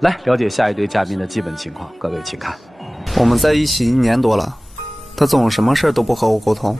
来了解下一对嘉宾的基本情况，各位请看。我们在一起一年多了，他总什么事儿都不和我沟通，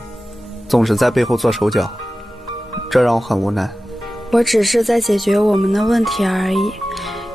总是在背后做手脚，这让我很无奈。我只是在解决我们的问题而已，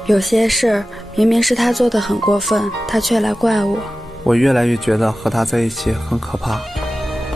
有些事明明是他做的很过分，他却来怪我。我越来越觉得和他在一起很可怕，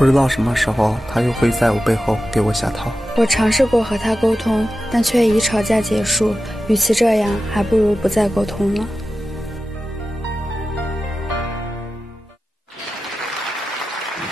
不知道什么时候他又会在我背后给我下套。我尝试过和他沟通，但却以吵架结束。与其这样，还不如不再沟通了。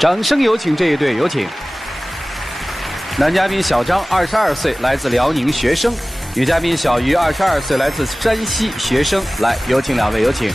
掌声有请这一对，有请。男嘉宾小张，二十二岁，来自辽宁学生；女嘉宾小鱼，二十二岁，来自山西学生。来，有请两位，有请。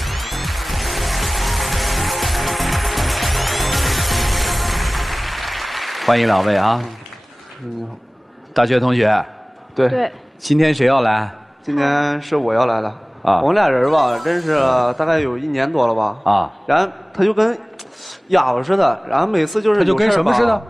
欢迎两位啊！你好，大学同学，对，对，今天谁要来？今天是我要来的啊我们俩人吧，认识大概有一年多了吧。啊，然后他就跟哑巴似的，然后每次就是他就跟什么似的？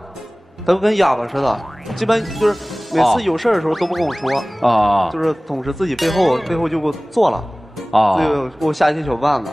他就跟哑巴似的，基本就是每哦次有事儿的时候都不跟我说，啊就是总是自己背后背后就给我做了，啊就给我下一些小绊子，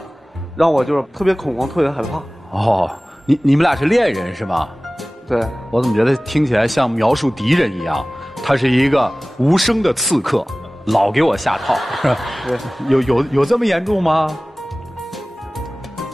让我就是特别恐慌，特别害怕。哦！你你们俩是恋人是吗？对，我怎么觉得听起来像描述敌人一样？他是一个无声的刺客，老给我下套。对，有有有这么严重吗？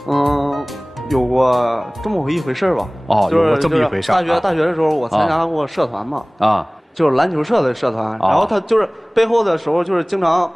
嗯，有过这么一回事儿吧？就是哦有过这么一回事儿大学啊大学的时候，我参加过社团嘛，啊就是篮球社的社团。哦然后他就是背后的时候，就是经常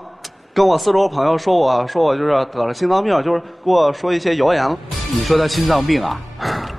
跟我四周朋友说我说我就是得了心脏病，就是给我说一些谣言。你说他心脏病啊？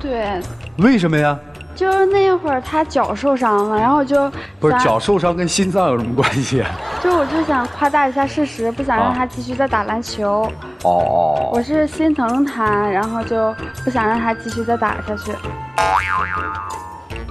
对，为什么呀？就是那会儿他脚受伤了，然后就不是脚，受伤跟心脏有什么关系啊？就我就想夸大一下事实，不想啊让他继续再打篮球。哦我是心疼他，然后就不想让他继续再打下去。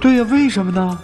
对呀，为什么呢？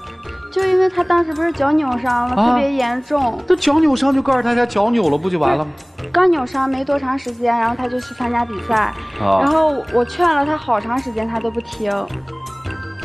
就因为他当时不是脚扭伤了，啊特别严重，这脚扭伤就告诉大家脚扭了，不就完了吗？刚扭伤没多长时间，然后他就去参加比赛，啊然后我劝了他好长时间，他都不听。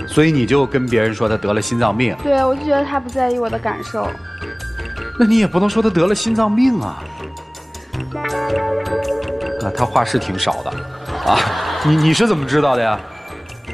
所以你就跟别人说他得了心脏病，对，我就觉得他不在意我的感受。那你也不能说他得了心脏病啊。啊，他话是挺少的，啊，你你是怎么知道的呀？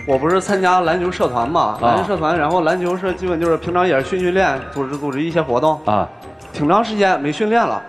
我不是参加篮球社团嘛，啊篮球社团，然后篮球社基本就是平常也是训训练，组织组织一些活动，啊，挺长时间没训练了。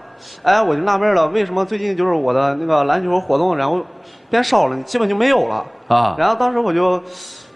哎，我就纳闷了，为什么最近就是我的那个篮球活动，然后变少了，基本就没有了。啊然后当时我就，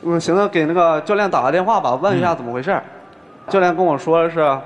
嗯，寻思给那个教练打个电话吧，问一下怎么回事儿。教练跟我说是，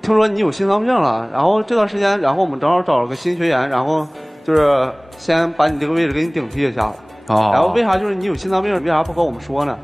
听说你有心脏病了，然后这段时间，然后我们正好找了个新学员，然后就是先把你这个位置给你顶替一下。哦然后为啥就是你有心脏病，为啥不和我们说呢？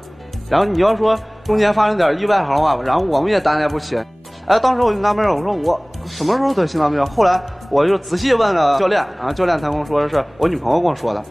然后你要说中间发生点意外的话，然后我们也担待不起。哎，当时我就纳闷了，我说我什么时候得心脏病？后来我就仔细问了教练，然后教练才跟我说的是我女朋友跟我说的。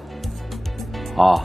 啊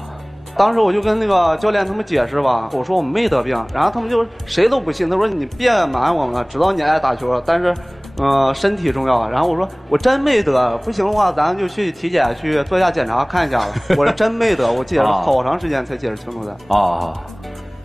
当时我就跟那个教练他们解释吧，我说我没得病，然后他们就谁都不信，他说你别瞒我们了，知道你爱打球，但是，呃，身体重要。然后我说我真没得，不行的话咱就去体检去做一下检查看一下吧。我是真没得，我解释 好长时间才解释清楚的。啊，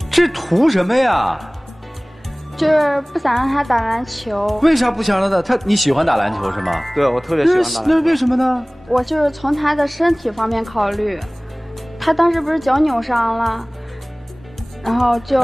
这图什么呀？就是不想让他打篮球，为啥不想让他？他你喜欢打篮球是吗？对我特别喜欢打篮球。那为什么呢？我就是从他的身体方面考虑。他当时不是脚扭伤了，然后就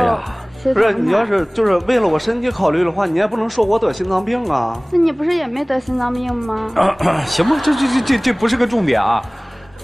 不是你要是就是为了我身体考虑的话，你也不能说我得心脏病啊。那你不是也没得心脏病吗？行吧，这这这这这不是个重点啊。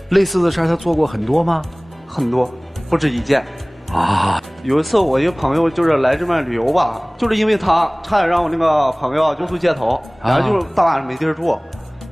类似的事儿他做过很多吗？很多，不止一件。啊，有一次我一个朋友就是来这边旅游吧，就是因为他差点让我那个朋友住宿街头，然后就是大晚上没地儿住。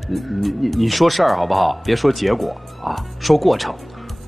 你你你你说事儿好不好？别说结果啊，说过程。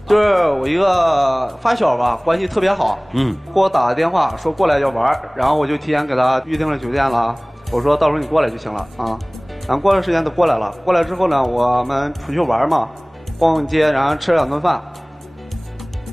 就是我一个发小吧，关系特别好，嗯，给我打了电话说过来要玩，然后我就提前给他预定了酒店了，我说到时候你过来就行了啊。然后过段时间他过来了，过来之后呢，我们出去玩嘛，逛逛街，然后吃了两顿饭。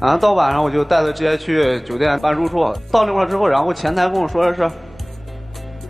然后到晚上我就带他直接去酒店办入住，到那块儿之后，然后前台跟我说的是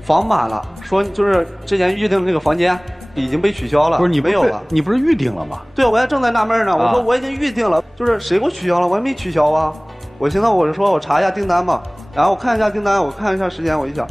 房满了，说就是之前预定的那个房间已经被取消了，不是你没有了。你不是预定了吗？对，我还正在纳闷呢。我啊说我已经预定了，就是谁给我取消了？我还没取消啊。我现在我就说我查一下订单嘛，然后我看一下订单，我看一下时间，我一想，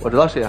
我知道谁，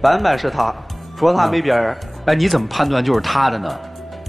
百分百是他，除了他没别人。哎，你怎么判断就是他的呢？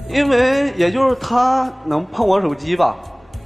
因为也就是他能碰我手机吧，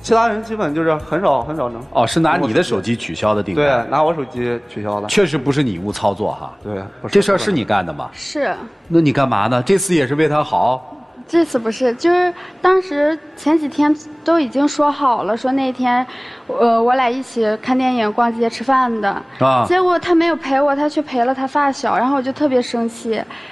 其他人基本就是很少很少能。哦，是拿你的手机取消的订单对。，拿我手机取消的。确实不是你误操作哈。对，不这事儿是你干的吗？是，那你干嘛呢？这次也是为他好。这次不是，就是当时前几天都已经说好了，说那天，呃，我俩一起看电影、逛街、吃饭的。啊结果他没有陪我，他去陪了他发小，然后我就特别生气，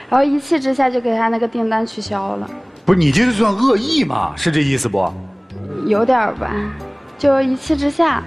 然后一气之下就给他那个订单取消了，不是你这是算恶意吗？是这意思不？有点吧，就一气之下。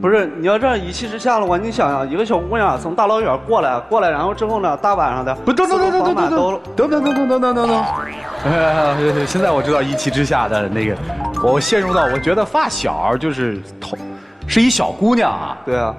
不是你要这样一气之下的话，你想想，一个小姑娘从大老远过来，过来，然后之后呢，大晚上的，不，等等等等等等等等等等等等等等。哎，现在我知道一气之下的那个，我陷入到我觉得发小就是同，是一小姑娘啊。对啊，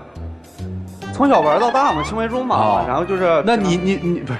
从小玩到大嘛，青梅竹马然后就是那你你你不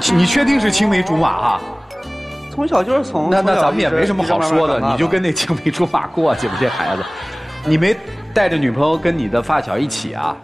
是，你确定是青梅竹马哈？从小就是从那那咱们也没什么好说的，你就跟那青梅竹马过去吧，这孩子。你没带着女朋友跟你的发小一起啊？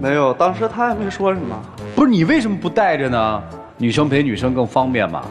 没有，当时他也没说什么，不是你为什么不带着呢？女生陪女生更方便嘛。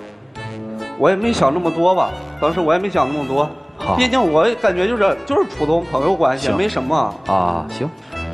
我也没想那么多吧，当时我也没想那么多好，毕竟我感觉就是就是普通朋友关系，行没什么。啊，行，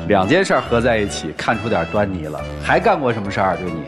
两件事儿合在一起，看出点端倪了。还干过什么事儿啊？对你，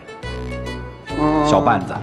嗯小绊子。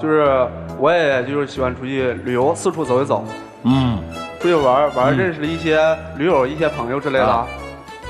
就是我也就是喜欢出去旅游，四处走一走，嗯，出去玩玩，嗯认识了一些驴友、一些朋友之类的。啊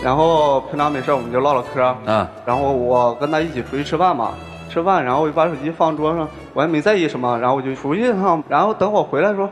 然后平常没事我们就唠唠嗑。嗯，然后我跟他一起出去吃饭嘛，吃饭，然后我就把手机放桌上，我也没在意什么，然后我就出去一趟，然后等我回来的时候，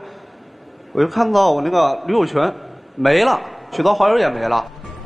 我就看到我那个驴友群没了，取到好友也没了。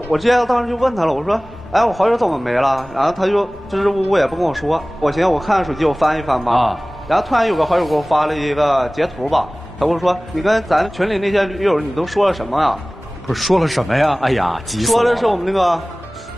我直接当时就问他了，我说：“哎，我好友怎么没了？”然后他就支支吾吾也不跟我说。我寻思我看手机我翻一翻吧，啊然后突然有个好友给我发了一个截图吧，他跟我说：“你跟咱群里那些驴友你都说了什么呀？”不是说了什么呀？哎呀，急死了！说的是我们那个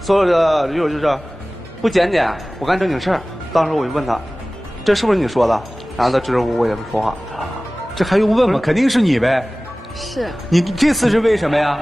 所有的驴友就是不检点，不干正经事儿。当时我就问他，这是不是你说的？然后他支支吾吾也不说话。这还用问吗？肯定是你呗。是，你这次是为什么呀？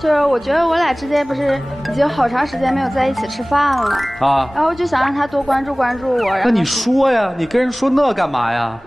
就是我觉得我俩之间不是已经好长时间没有在一起吃饭了，啊，然后就想让他多关注关注我。然后那你说呀，你跟人说那干嘛呀？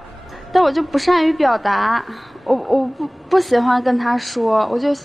但我就不善于表达，我我不不喜欢跟他说，我就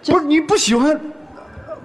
就不是你不喜欢，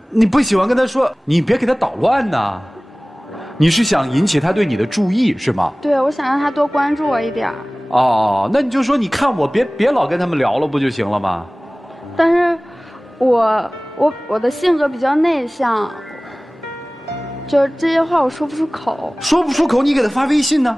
你不喜欢跟他说，你别给他捣乱呐。你是想引起他对你的注意是吗？对我想让他多关注我一点儿。哦，那你就说你看我别别老跟他们聊了不就行了吗？但是我我我的性格比较内向，就是这些话我说不出口。说不出口，你给他发微信呢？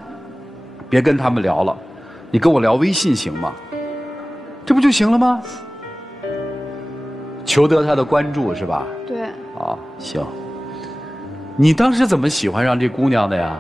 别跟他们聊了，你跟我聊微信行吗？这不就行了吗？求得他的关注是吧？对，啊，行。你当时怎么喜欢上这姑娘的呀？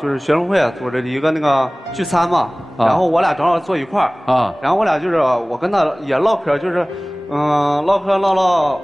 就是学生会组织的一个那个聚餐嘛，啊然后我俩正好坐一块儿，啊，然后我俩就是我跟他也唠嗑，就是嗯唠嗑唠唠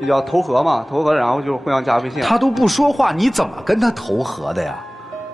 比较投合嘛，投合，然后就互相加微信。他都不说话，你怎么跟他投合的呀？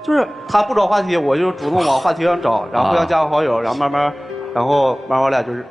就是他不找话题，我就主动往话题上找，然后互相加个好友，然后慢慢，然后慢慢我俩就是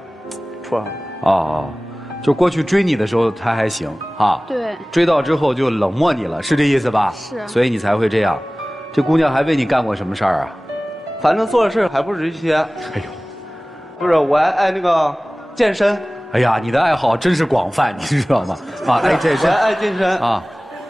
处上了。哦，就过去追你的时候他还行哈，对，追到之后就冷漠你了，是这意思吧？是所以你才会这样。这姑娘还为你干过什么事儿啊？反正做的事儿还不止这些，哎呦，就是我还爱那个健身，哎呀，你的爱好真是广泛，你知道吗？啊，爱健我身爱健身，啊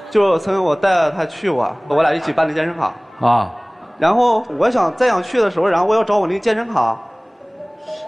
就曾经我带着他去过，我俩一起办的健身卡。啊，然后我想再想去的时候，然后我要找我那个健身卡，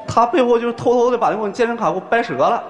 他背后就是偷偷的把那个健身卡给我掰折了。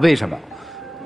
为什么？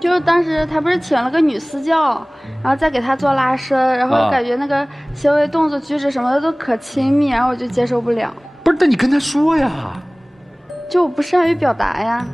就是当时他不是请了个女私教，然后再给他做拉伸，然啊后感觉那个行为动作举止什么的都可亲密，然后我就接受不了，不是，那你跟他说呀，就我不善于表达呀。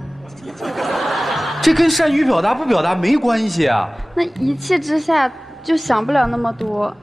这跟善于表达不表达没关系啊。那一气之下就想不了那么多，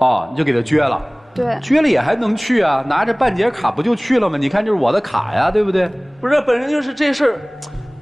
哦，你就给他撅了，对，撅了也还能去啊，拿着半截卡不就去了吗？你看这是我的卡呀，对不对？不是，本身就是这事儿，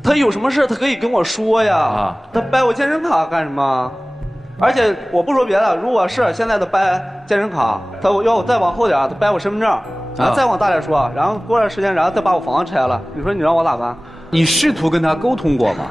他有什么事儿他可以跟我说呀。啊他掰我健身卡干什么？而且我不说别的，如果是现在的掰健身卡，他要我再往后点儿，他掰我身份证，然后再往大点说，然后过段时间，然后再把我房子拆了，你说你让我咋办？你试图跟他沟通过吗？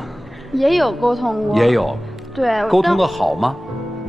也有沟通过，也有，对沟通的好吗？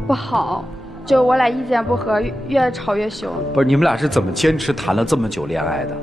不好，就我俩意见不合，越越吵越凶，不是你们俩是怎么坚持谈了这么久恋爱的？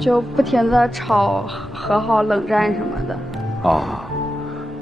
就不停的吵和好、冷战什么的。哦，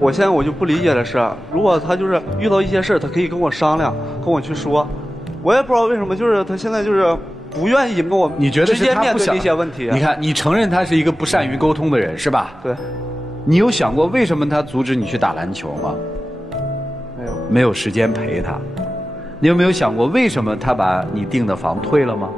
我现在我就不理解的是，如果他就是遇到一些事儿，他可以跟我商量，跟我去说。我也不知道为什么，就是他现在就是不愿意跟我你觉得直接是他不想面对这些问题？你，看，你承认他是一个不善于沟通的人是吧？对，你有想过为什么他阻止你去打篮球吗？没有，没有时间陪他。你有没有想过为什么他把你订的房退了吗？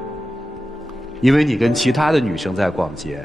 因为你跟其他的女生在逛街。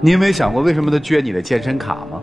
你有没有想过为什么他撅你的健身卡吗？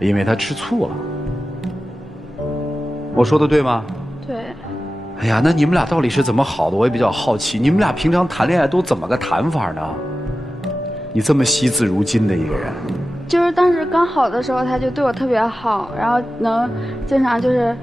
因为他吃醋了。我说的对吗？对，哎呀，那你们俩到底是怎么好的？我也比较好奇，你们俩平常谈恋爱都怎么个谈法呢？你这么惜字如金的一个人，就是当时刚好的时候，他就对我特别好，然后能经常就是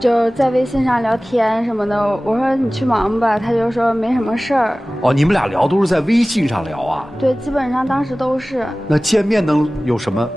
就是在微信上聊天什么的。我说你去忙吧，他就说没什么事儿。哦，你们俩聊都是在微信上聊啊？对，基本上当时都是那见面能有什么？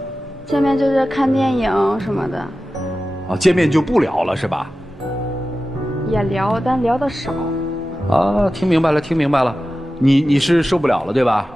见面就是看电影什么的，啊，见面就不聊了是吧？也聊，但聊的少。啊，听明白了，听明白了，你你是受不了了对吧？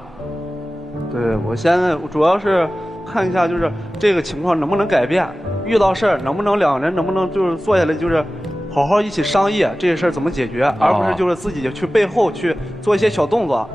对我现在主要是看一下，就是这个情况能不能改变，遇到事儿能不能两人能不能就是坐下来就是好好一起商议这些事儿怎么解决，而不是就是自己去背后去做一些小动作。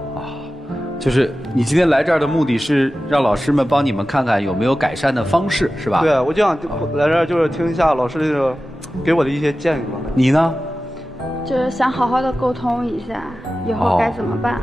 就是你今天来这儿的目的是让老师们帮你们看看有没有改善的方式是吧？。对，我就想来这儿就是听一下老师这个给我的一些建议吧。你呢？就是想好好的沟通一下，以后该怎么办。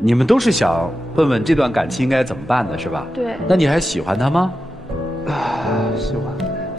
你们都是想问问这段感情应该怎么办的是吧？对那你还喜欢他吗？啊喜欢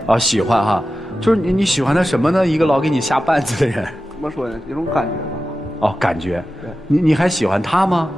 啊，喜欢哈，就是你你喜欢他什么呢？一个老给你下绊子的人。怎么说呢？一种感觉吧。哦，感觉对。你你还喜欢他吗？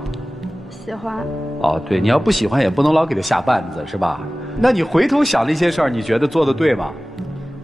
喜欢，哦，对，你要不喜欢也不能老给他下绊子是吧？那你回头想那些事儿，你觉得做的对吗？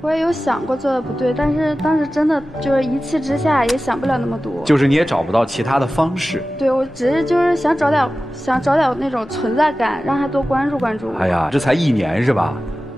我也有想过做的不对，但是当时真的就是一气之下也想不了那么多。就是你也找不到其他的方式。对我只是就是想找点想找点那种存在感，让他多关注关注我。哎呀，这才一年是吧？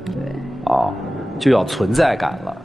对。哦，就要存在感了。